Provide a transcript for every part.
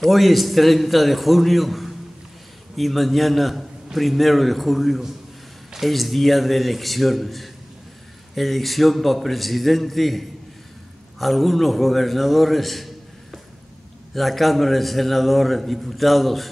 Hoy es 30 de junio y mañana, primero de julio, es día de elecciones. Elección para presidente, algunos gobernadores, la Cámara de Senadores, diputados,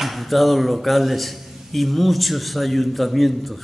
diputados locales y muchos ayuntamientos.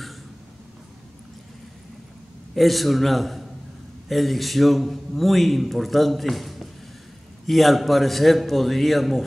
Es una elección muy importante y al parecer podríamos,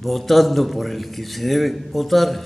votando por el que se debe votar,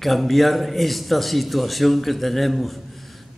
cambiar esta situación que tenemos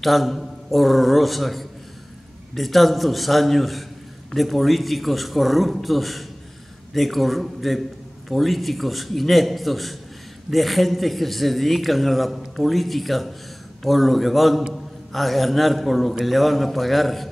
tan horrorosa de tantos años de políticos corruptos, de, políticos ineptos, de gente que se dedican a la política por lo que van a ganar, por lo que le van a pagar.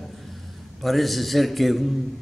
Parece ser que un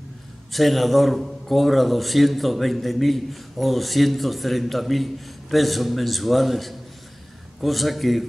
senador cobra 220 mil o 230 mil pesos mensuales, cosa que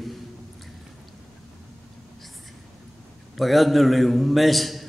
pagándole un mes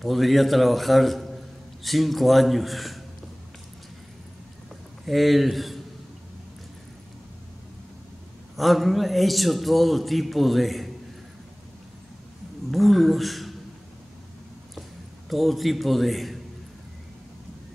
podría trabajar cinco años. Él ha hecho todo tipo de bulos, todo tipo de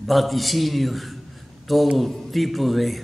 vaticinios, todo tipo de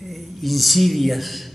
eh, insidias,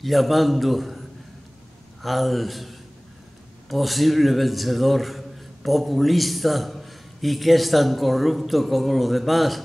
llamando al posible vencedor populista y que es tan corrupto como los demás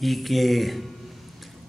y que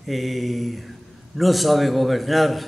eh, no sabe gobernar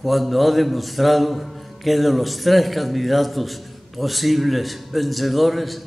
cuando ha demostrado que de los tres candidatos posibles vencedores,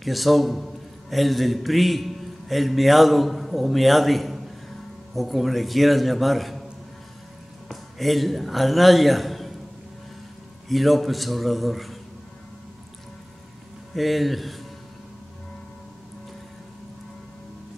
que son el del PRI, el MEADO o MEADE, o como le quieran llamar, el Anaya y López Obrador.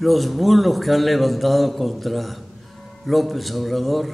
Los bulos que han levantado contra López Obrador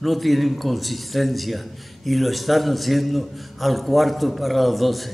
no tienen consistencia y lo están haciendo al cuarto para las doce,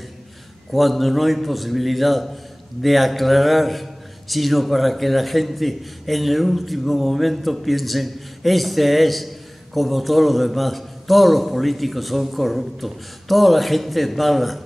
cuando no hay posibilidad de aclarar, sino para que la gente en el último momento piensen, este es como todos los demás, todos los políticos son corruptos, toda la gente es mala,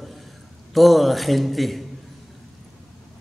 toda la gente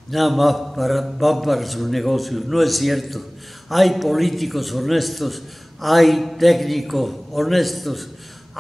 nada más para, van para sus negocios. No es cierto. Hay políticos honestos, hay técnicos honestos,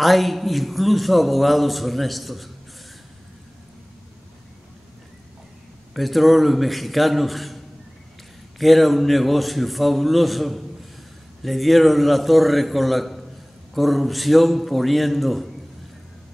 hay incluso abogados honestos. Petróleo Mexicanos, que era un negocio fabuloso, le dieron la torre con la corrupción poniendo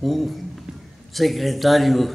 un secretario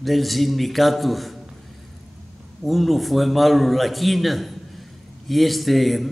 del sindicato, uno fue malo la quina y este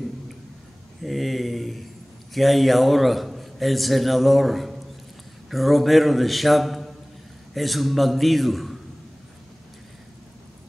eh, que hay ahora, el senador Romero de Champ, es un bandido,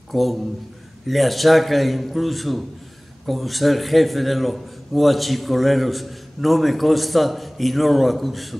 con, le achaca incluso como ser jefe de los guachicoleros no me consta y no lo acuso.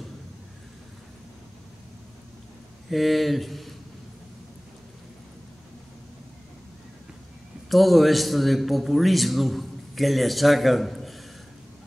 todo esto de populismo que le achacan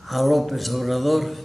a López Obrador,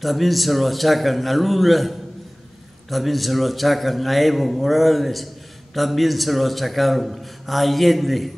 también se lo achacan a Lula, también se lo achacan a Evo Morales, también se lo achacaron a Allende.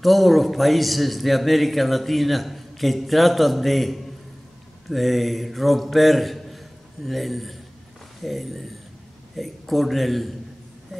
Todos los países de América Latina que tratan de, romper con el,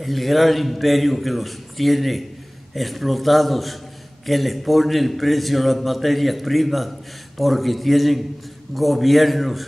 el gran imperio que los tiene explotados, que les pone el precio a las materias primas porque tienen gobiernos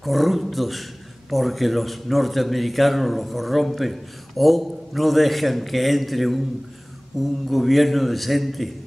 corruptos, porque los norteamericanos los corrompen o no dejan que entre un, un gobierno decente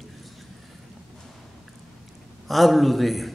hablo de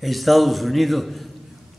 Estados Unidos,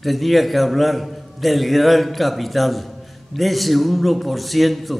tendría que hablar del gran capital, de ese 1%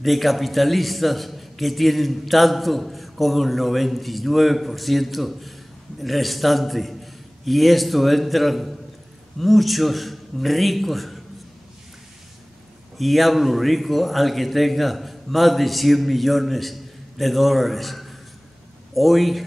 de capitalistas que tienen tanto como el 99% restante. Y esto entran muchos ricos y hablo rico al que tenga más de 100 millones de dólares. Hoy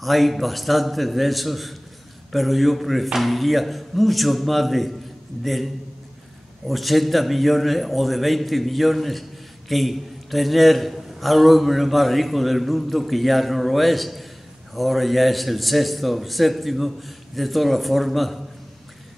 hay bastantes de esos, pero yo preferiría muchos más de, de 80 millones o de 20 millones que tener al hombre más rico del mundo, que ya no lo es, ahora ya es el sexto o séptimo, de todas formas,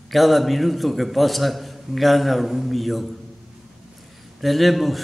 cada minuto que pasa gana algún millón. Tenemos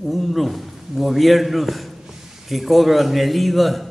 unos gobiernos que cobran el IVA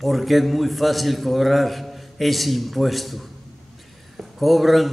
porque es muy fácil cobrar ese impuesto. Cobran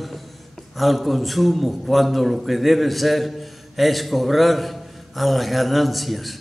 al consumo cuando lo que debe ser es cobrar a las ganancias.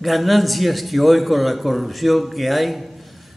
Ganancias que hoy con la corrupción que hay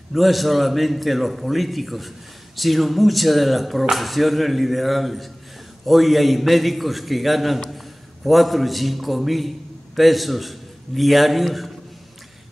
no es solamente los políticos, sino muchas de las profesiones liberales. Hoy hay médicos que ganan 4 y 5 mil pesos diarios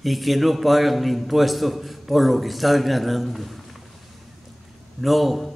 y que no pagan impuestos por lo que están ganando. No,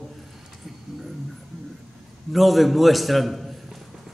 no demuestran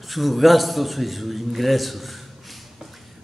sus gastos y sus ingresos,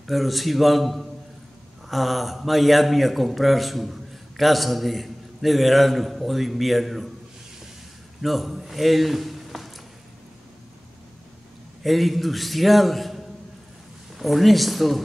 pero sí van a Miami a comprar su casa de, de verano o de invierno. No, el, el industrial honesto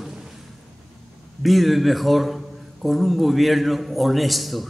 vive mejor con un gobierno honesto,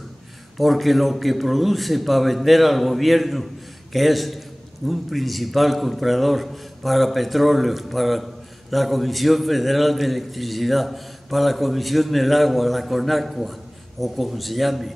porque lo que produce para vender al gobierno, que es un principal comprador para petróleo, para la Comisión Federal de Electricidad, para la Comisión del Agua, la CONACUA, o como se llame,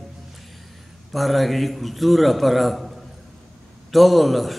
para agricultura, para todas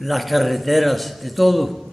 las carreteras, de todo.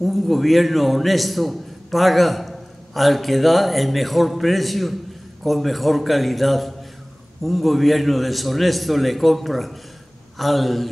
Un gobierno honesto paga al que da el mejor precio con mejor calidad. Un gobierno deshonesto le compra al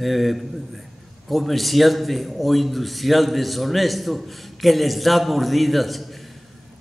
eh, comerciante o industrial deshonesto que les da mordidas.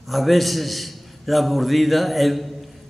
A veces la mordida es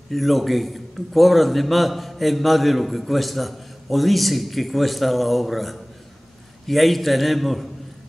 lo que cobran de más es más de lo que cuesta o dicen que cuesta la obra. Y ahí tenemos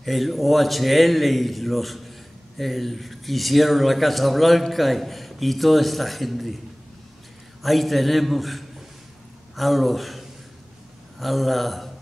el OHL y los que hicieron la Casa Blanca y, toda esta gente. Ahí tenemos a los a la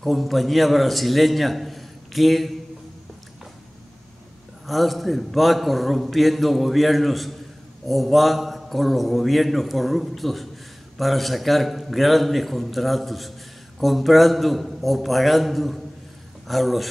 compañía brasileña que va corrompiendo gobiernos o va con los gobiernos corruptos para sacar grandes contratos, comprando o pagando a los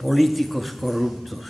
políticos corruptos.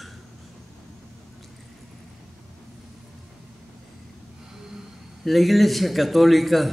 La Iglesia Católica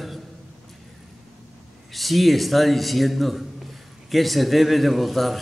sí está diciendo que se debe de votar,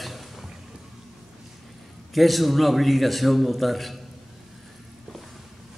que es una obligación votar.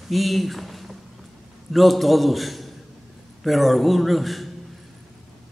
Y no todos, pero algunos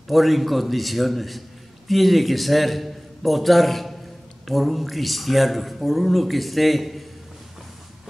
ponen condiciones. Tiene que ser votar por un cristiano, por uno que esté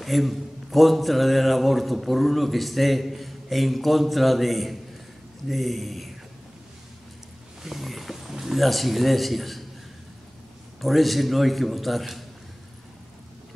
en contra del aborto, por uno que esté en contra de, las iglesias. Por eso no hay que votar.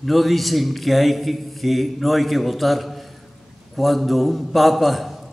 No dicen que, hay que, que no hay que votar cuando un papa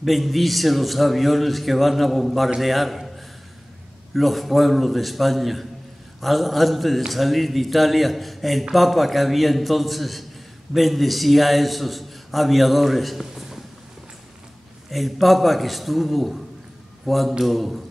bendice los aviones que van a bombardear los pueblos de España. Antes de salir de Italia, el papa que había entonces bendecía a esos aviadores. El papa que estuvo cuando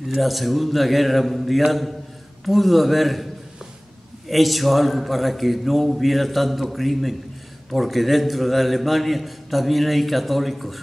la Segunda Guerra Mundial pudo haber hecho algo para que no hubiera tanto crimen, porque dentro de Alemania también hay católicos.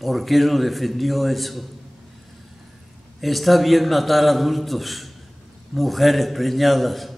¿Por qué no defendió eso? Está bien matar adultos, mujeres preñadas,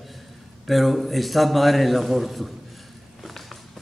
pero está mal el aborto.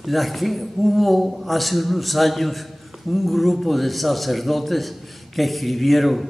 Las que hubo hace unos años un grupo de sacerdotes que escribieron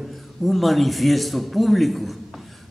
un manifiesto público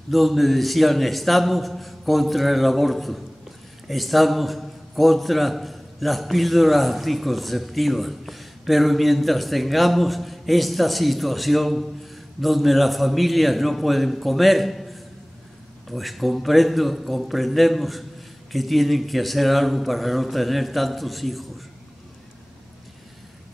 donde decían estamos contra el aborto, estamos contra las píldoras anticonceptivas, Pero mientras tengamos esta situación donde las familias no pueden comer, pues comprendo, comprendemos que tienen que hacer algo para no tener tantos hijos.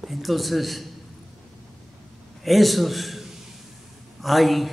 Entonces, esos hay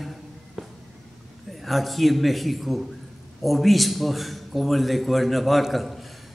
aquí en México obispos como el de Cuernavaca,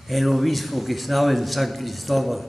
el obispo que estaba en San Cristóbal,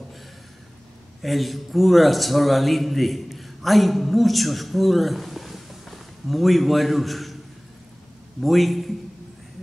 el cura Solalinde. Hay muchos curas muy buenos, muy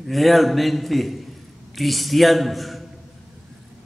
realmente cristianos.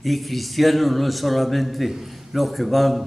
Y cristianos no es solamente los que van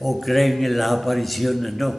o creen en las apariciones, no,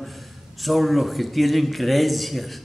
son los que tienen creencias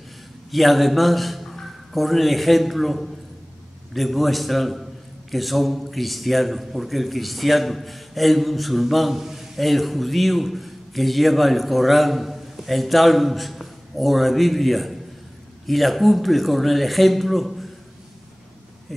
y además con el ejemplo demuestran que son cristianos, porque el cristiano, el musulmán, el judío que lleva el Corán, el Talmud o la Biblia y la cumple con el ejemplo,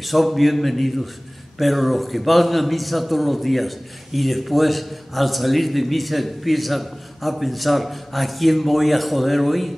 son bienvenidos. Pero los que van a misa todos los días y después al salir de misa empiezan a pensar a quién voy a joder hoy,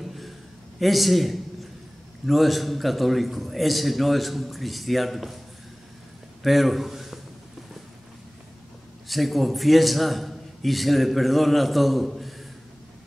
ese no es un católico, ese no es un cristiano, pero se confiesa y se le perdona todo.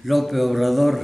López Obrador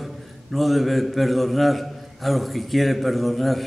no debe perdonar a los que quiere perdonar,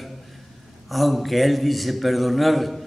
aunque él dice perdonar,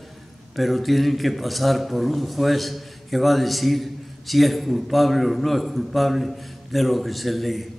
pero tienen que pasar por un juez que va a decir si es culpable o no es culpable de lo que se le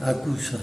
acusa.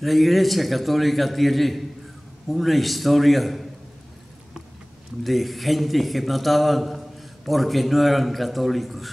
La Iglesia Católica tiene una historia de gente que mataban porque no eran católicos.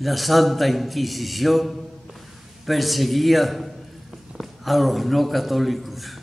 La Santa Inquisición perseguía a los no católicos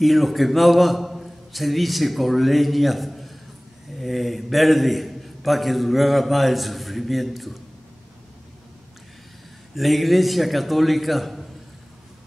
y los quemaba, se dice, con leña eh, verde para que durara más el sufrimiento. La Iglesia Católica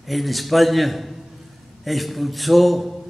en España expulsó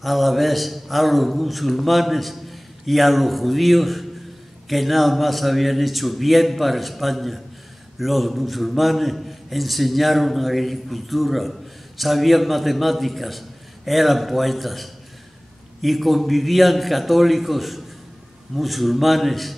a la vez a los musulmanes y a los judíos que nada más habían hecho bien para España. Los musulmanes enseñaron agricultura, sabían matemáticas, eran poetas y convivían católicos, musulmanes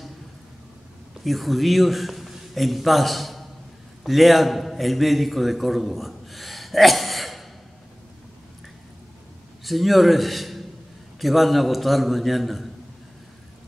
y judíos en paz Lean El médico de Córdoba. Señores que van a votar mañana,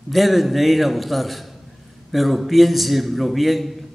deben de ir a votar, pero piénsenlo bien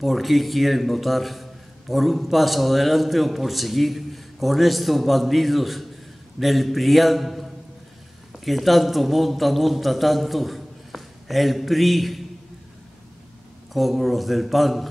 por qué quieren votar, por un paso adelante o por seguir con estos bandidos del PRIAN que tanto monta, monta tanto, el PRI como los del PAN.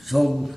Son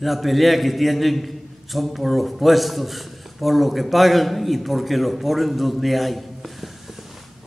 la pelea que tienen son por los puestos, por lo que pagan y porque los ponen donde hay.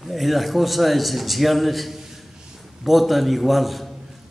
En las cosas esenciales votan igual,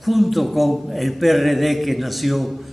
junto con el PRD que nació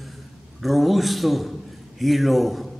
robusto y lo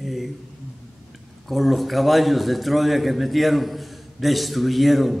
eh, con los caballos de Troya que metieron, destruyeron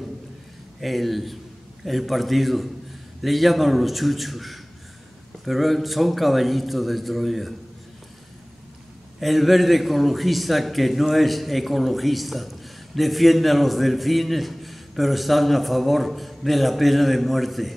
el, partido. Le llaman los chuchos, pero son caballitos de Troya. El verde ecologista, que no es ecologista, defiende a los delfines, pero están a favor de la pena de muerte.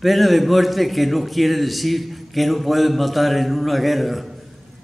Pena de muerte que no quiere decir que no pueden matar en una guerra,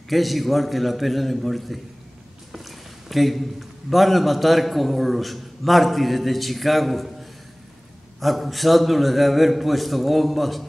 que es igual que la pena de muerte. Que van a matar como los mártires de Chicago, acusándole de haber puesto bombas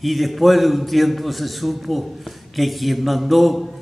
y después de un tiempo se supo que quien mandó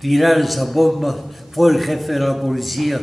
tirar esas bombas fue el jefe de la policía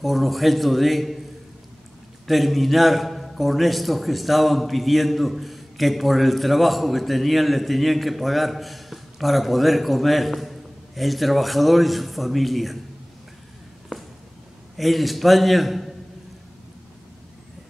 con objeto de terminar con estos que estaban pidiendo que por el trabajo que tenían le tenían que pagar para poder comer el trabajador y su familia. En España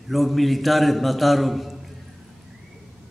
los militares mataron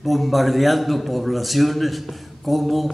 bombardeando poblaciones como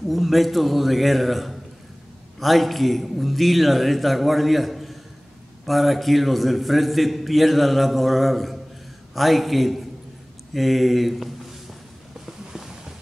un método de guerra. Hay que hundir la retaguardia para que los del frente pierdan la moral. Hay que, eh,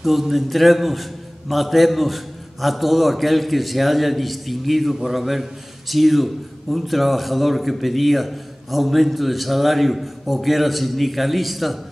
donde entremos, matemos a todo aquel que se haya distinguido por haber sido un trabajador que pedía aumento de salario o que era sindicalista,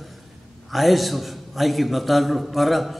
a esos hay que matarlos para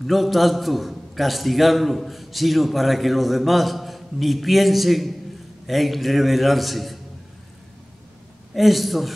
no tanto castigarlos, sino para que los demás ni piensen en rebelarse. Estos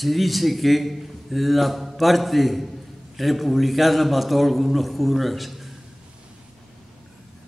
se dice que la parte republicana mató a algunos curas.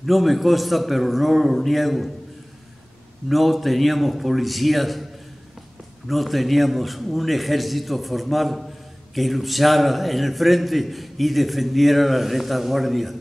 No me consta, pero no lo niego. No teníamos policías, no teníamos un ejército formal que luchara en el frente y defendiera la retaguardia.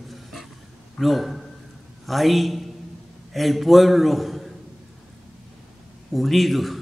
No, ahí el pueblo unido,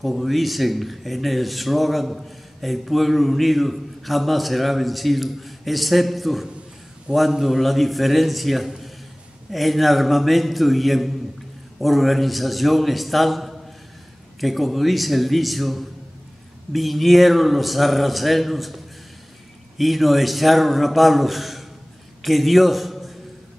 como dicen en el eslogan, el pueblo unido jamás será vencido, excepto cuando la diferencia en armamento y en organización es tal que, como dice el dicho, vinieron los sarracenos y nos echaron a palos. Que Dios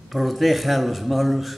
proteja a los malos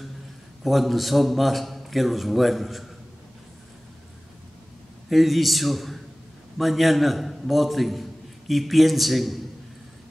cuando son más que los buenos. He dicho, mañana voten y piensen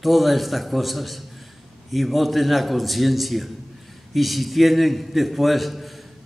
todas estas cosas y voten a conciencia. Y si tienen después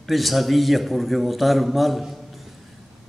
pesadillas porque votaron mal,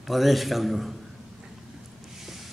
padezcanlo.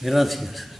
Gracias.